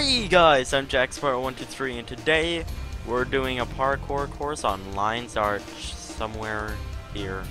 Hi guys, I'm Jackspyro123 and today we're doing a parkour course on Lions Arch somewhere here.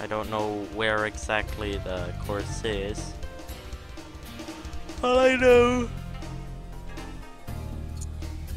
I don't know where exactly the course is. All I know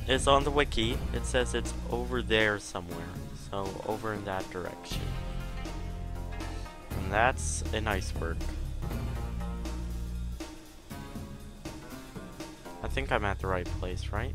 is on the wiki, it says it's over there somewhere. So over in that direction. And that's an iceberg. I think I'm at the right place, right?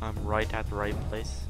I'm right at the right place.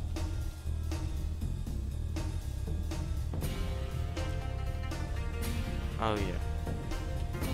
Oh yeah.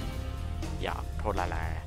Yeah, totally.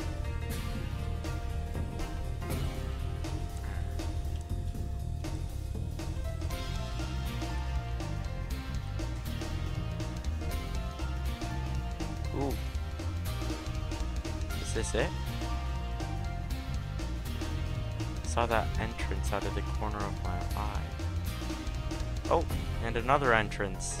Oh, and another entrance.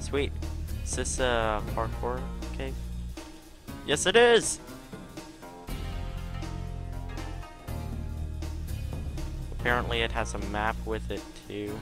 Sweet. Is this a parkour cave? Yes, it is! Apparently it has a map with it too.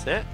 Is it?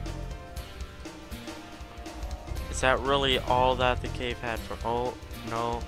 Is that really all that the cave had for- oh, no.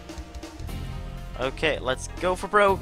Okay, let's go for broke!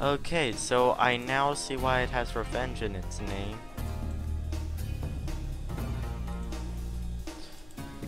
Okay, so I now see why it has revenge in its name.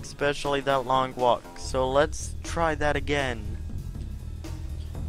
Especially that long walk. So let's try that again.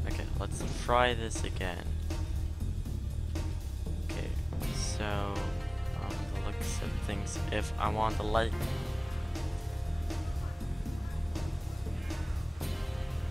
Okay, let's try this again. Things, if I want the light.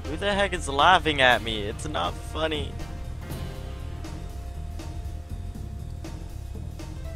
Who the heck is laughing at me? It's not funny.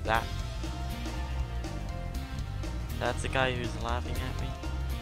That. That's the guy who's laughing at me.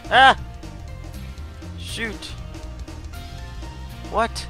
Ah! Shoot! What?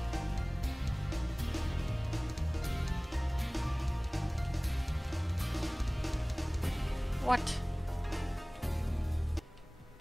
What?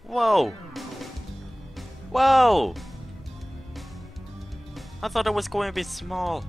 Whoa! Whoa! I thought it was going to be small.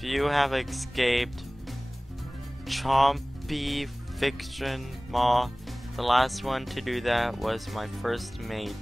You have escaped Chompy Fiction Maw, the last one to do that was my first mate,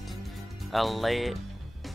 a late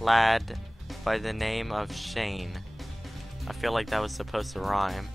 lad by the name of Shane. I feel like that was supposed to rhyme.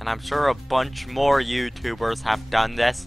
And I'm sure a bunch more YouTubers have done this.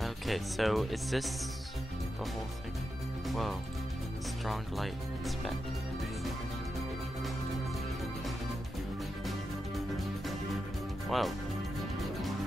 Okay, so is this the whole thing? Whoa. Strong light. Inspect. Whoa.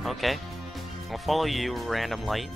Okay. I'll follow you, random light.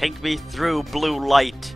Take me through blue light.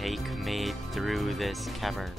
Take me through this cavern.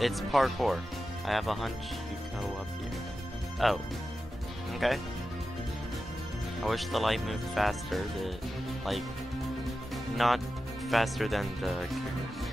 It's parkour. I have a hunch you go up here. Oh. Okay. I wish the light moved faster. The like not faster than the camera.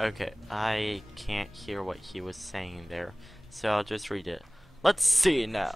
Okay, I can't hear what he was saying there, so I'll just read it. Let's see now.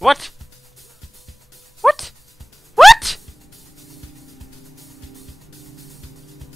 What? What? What?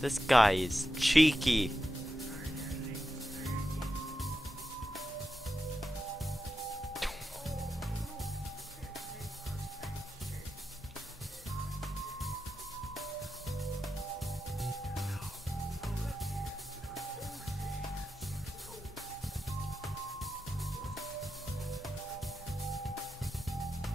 This guy is cheeky.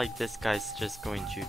Like this guy's just going to me.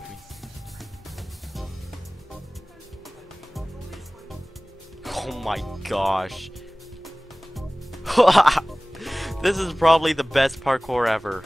Oh my gosh. this is probably the best parkour ever.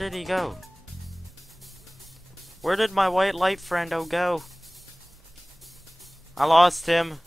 Did he go? Where did my white light friendo go? I lost him.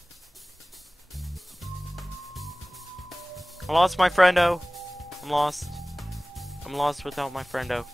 I lost my friendo. I'm lost. I'm lost without my friendo.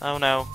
Oh no.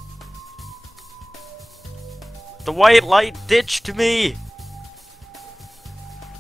The white light ditched me!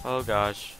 Oh gosh.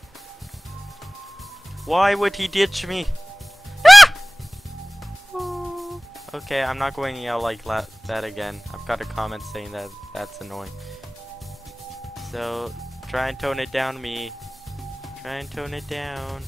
Why would he ditch me? Okay, I'm not going to yell like that again. I've got a comment saying that that's annoying. So, try and tone it down me. Try and tone it down.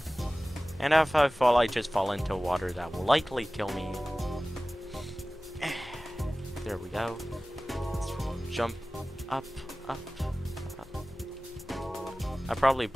And if I fall, I just fall into water that will likely kill me. There we go. Let's jump up, up, up. I probably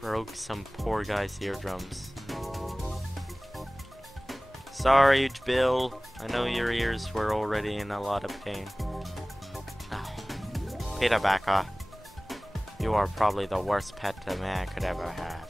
broke some poor guy's eardrums. Sorry, Bill. I know your ears were already in a lot of pain. Peter Becker, you are probably the worst pet a man could ever have.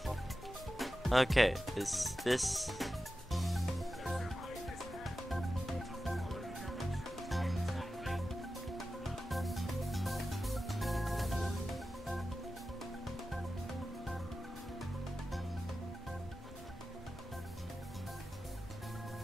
Okay, is this...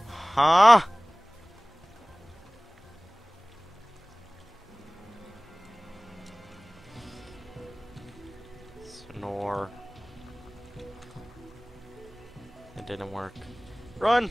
Huh? Run!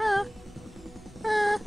Ah. Ah.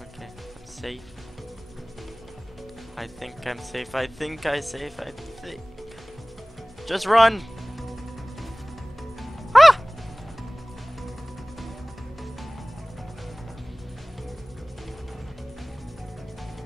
Okay, I'm safe. I think I'm safe. I think I'm safe. I think. Just run! Ah!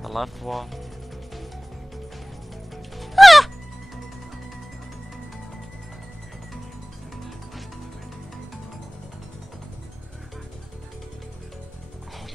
The left wall.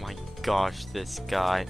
My gosh, this guy.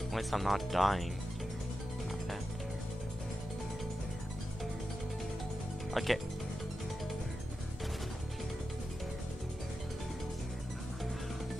At least I'm not dying. Okay. Okay.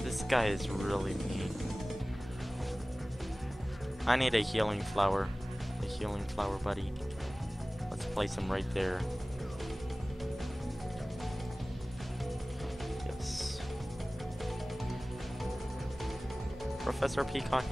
This guy is really mean. I need a healing flower. A healing flower, buddy. Let's place him right there. Professor Peacock.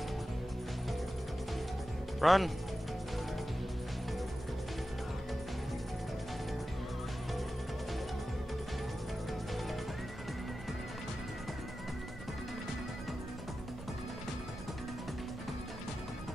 Run!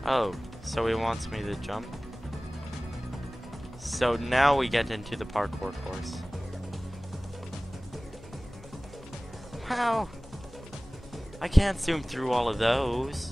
Oh, so he wants me to jump? So now we get into the parkour course. How? I can't zoom through all of those.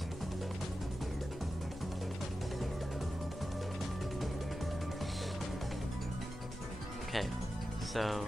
Okay, so...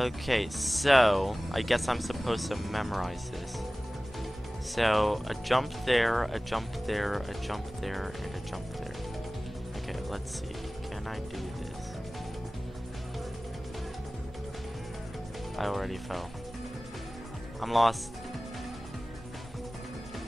Okay, so I guess I'm supposed to memorize this. So a jump there, a jump there, a jump there, and a jump there. Okay, let's see. Can I do this? I already fell. I'm lost.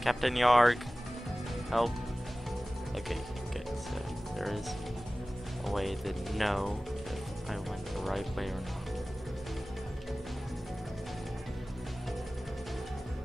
Captain Yarg, help. Okay, okay, so there is a way to know if I went the right way or not.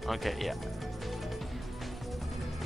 Okay, yeah.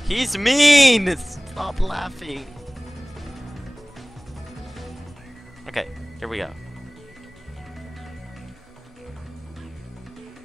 He's mean! Stop laughing. Okay, here we go.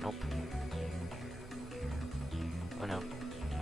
Nope. Oh no.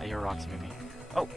I hear rocks moving. Oh!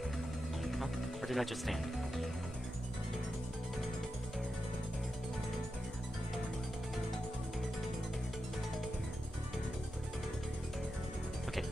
Huh? Where did I just stand?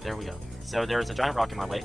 There we go. So there's a giant rock in my way.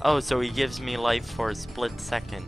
Oh, so he gives me life for a split second.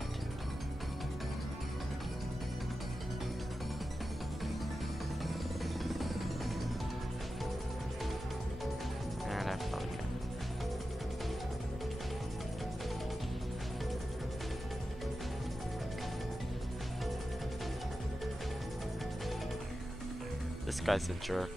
Guy's a jerk.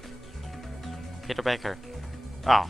Peter Baker. Oh.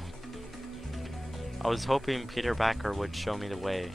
I was hoping Peter Baker would show me the way.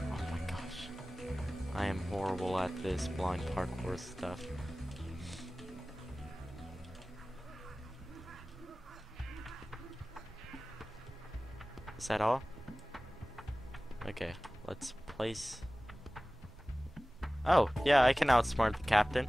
Oh my gosh. I am horrible at this blind parkour stuff. Is that all? Okay, let's place... Oh, yeah, I can outsmart the captain.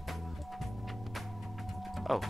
Oh.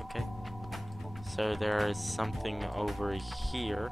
Okay. So there is something over here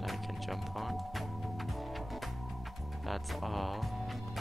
that I can jump on. That's all.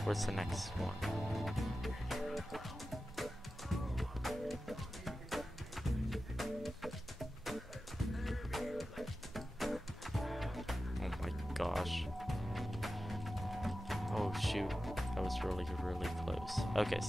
Where's the next one?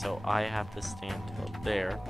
So I have to stand there.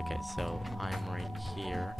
Okay, so I'm right here.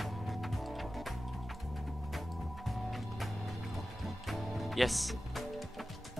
Yes!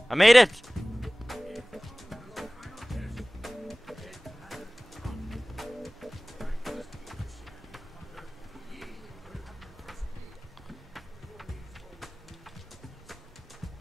I made it!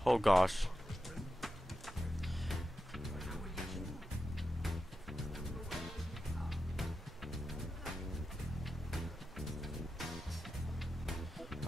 Oh gosh.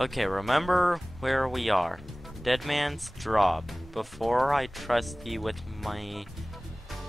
Okay, remember where we are. Dead Man's Drop. Before I trust you with my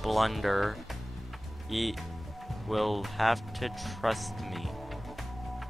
blunder, ye will have to trust me.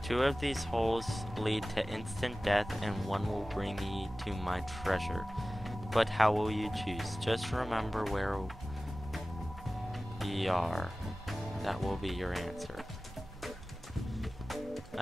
Two of these holes lead to instant death and one will bring ye to my treasure. But how will you choose? Just remember where ye are. That will be your answer.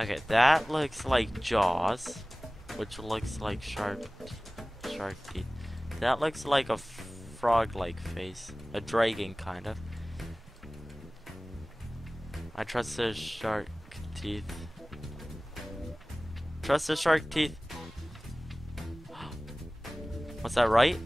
Okay, that looks like Jaws, which looks like shark, shark teeth. That looks like a frog-like face, a dragon kind of. I trust the shark teeth. Trust the shark teeth. Was that right?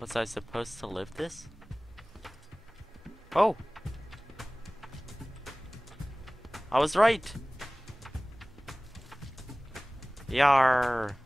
Was I supposed to live this? Oh! I was right! Yar!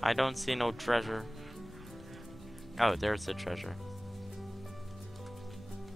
I don't see no treasure. Oh, there's the treasure.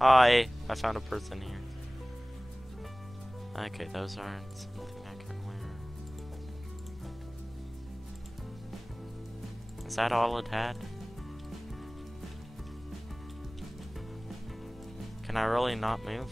Hi, I found a person here. Okay, those aren't something I can wear. Is that all it had? Can I really not move?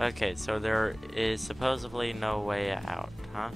Okay, so there is supposedly no way out, huh?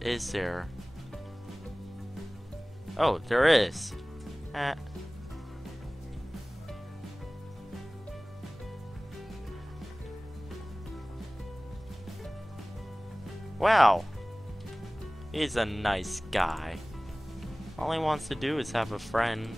Is there? Oh, there is. Eh. Wow. He's a nice guy. All he wants to do is have a friend.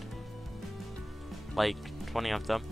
Like 20 of them.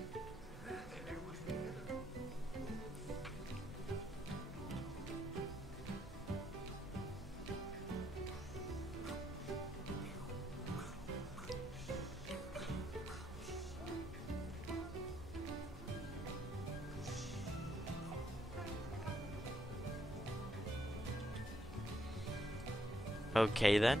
Okay then.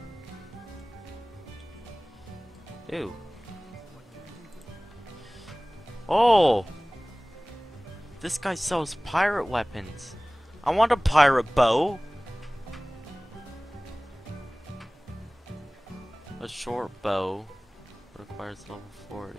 Ew. Oh! This guy sells pirate weapons. I want a pirate bow. A short bow requires level 40.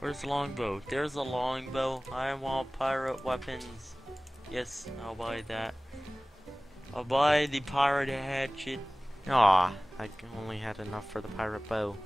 Where's the longbow? There's a longbow. I want pirate weapons. Yes, I'll buy that. I'll buy the pirate hatchet. Aw, I only had enough for the pirate bow.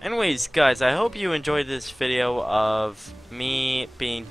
Anyways, guys, I hope you enjoyed this video of me being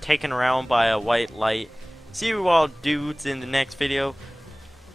taken around by a white light. See you all dudes in the next video.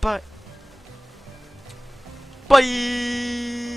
But, bye!